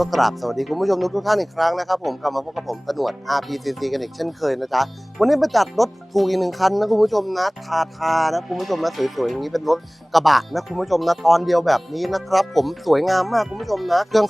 ก็กราบสวัสดีคุณผู้ชมทุกท่านอีกครั้งนะครับผมกลับมาพบกับผมตะหนวด RPCC กันอีกเช่นเคยนะจ๊ะวันนี้มาจัดรถถูกอีกหนึ่งคันนะคุณผู้ชมนะทาทานะคุณผู้ชมนะสวยๆอย่างนี้เป็นรถกระบะนะคุณผู้ชมนะตอนเดียวแบบนี้นะครับ ผมสวยงามมากคุณผู้ชมนะ เครื่อง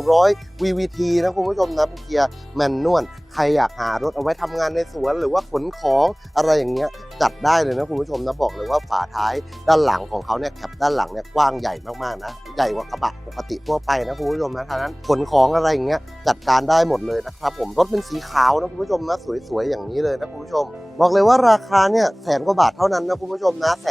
2,200 VVT นะคุณผู้ชมนะเป็นเกียร์แมนนวล ใครอยากหารถเอาไว้ทำงานในสวน หรือว่าขนของอะไรอย่างเงี้ยจัดได้เลยนะคุณผู้ชมนะบอกเลยว่าฝาท้ายด้านหลังของเขาเนี่ยแคปด้านหลังเนี่ยกว้างใหญ่มากๆนะใหญ่กว่ากระบะปกติทั่วไปนะคุณผู้ชมนะทางนั้นขนของอะไรอย่างเงี้ยจัดการได้หมดเลยนะครับผมรถเป็นสีขาวนะคุณผู้ชมนะสวยๆอย่างนี้เลยนะคุณผู้ชม บอกเลยว่าราคาเนี่ยแสนกว่าบาทเท่านั้นนะคุณผู้ชมนะแส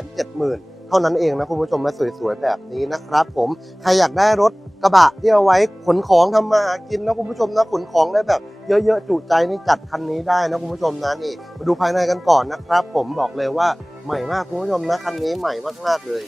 นเจ็ดหมื่น เท่านั้นเองนะคุณผู้ชมนะสวยๆแบบนี้นะครับ ผมใครอยากได้รถกระบะที่เอาไว้ขนของทำมาหากินนะคุณผู้ชมนะขนของได้แบบ เยอะๆจุใจนี่จัดคันนี้ได้นะคุณผู้ชมนะนี่ มาดูภายในกันก่อนนะครับ ผมบอกเลยว่าใหม่มากคุณผู้ชมนะคันนี้ใหม่มากๆเลย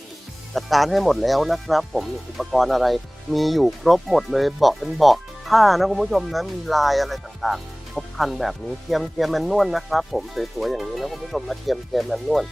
จัดการให้หมดแล้วนะครับ ผมอุปกรณ์อะไรมีอยู่ครบหมดเลยเบาะเป็นเบาะผ้านะคุณผู้ชมนะมีลายอะไรต่างๆ ครบคันแบบนี้เทียมเทียมแมนนวลนะครับ ผมสวยๆอย่างนี้นะคุณผู้ชมนะเทียมเทียมแมนนวล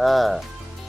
อ่า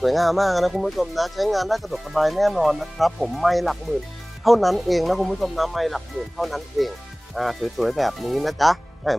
สวยงามมากนะคุณผู้ชมนะ ใช้งานได้สะดวกสบายแน่นอนนะครับ ผมไม่หลักหมื่นเท่านั้นเองนะคุณผู้ชมนะไม่หลักหมื่นเท่านั้นเองอ่าสวยๆแบบนี้นะจ๊ะ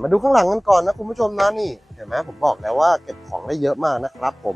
มาดูข้างหลังกันก่อนนะคุณผู้ชมนะนี่เห็นไหมผมบอกแล้วว่าเก็บของได้เยอะมากนะครับ ผม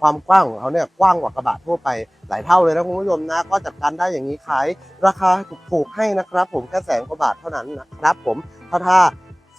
ความกว้างของเขาเนี่ยกว้างกว่ากระบะทั่วไปหลายเท่าเลยนะคุณผู้ชมนะ ก็จัดการได้อย่างนี้ขายราคาถูกๆให้นะครับ ผมแค่แสนกว่าบาทเท่านั้นนะครับ ผมถ้าถ้า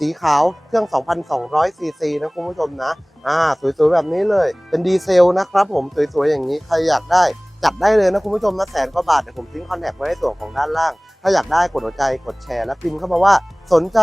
สีขาวเครื่อง 2,200 ซีซีนะคุณผู้ชมนะ อ่า สวยๆ แบบนี้เลย เป็นดีเซลนะครับผม สวยๆ อย่างนี้ ใครอยากได้จัดได้เลยนะคุณผู้ชมนะแสนกว่าบาทเดี๋ยวผมทิ้งคอนแทคไว้ในส่วนของด้านล่าง ถ้าอยากได้กดหัวใจกดแชร์ และพิมพ์เข้ามาว่าสนใจ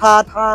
ทาทา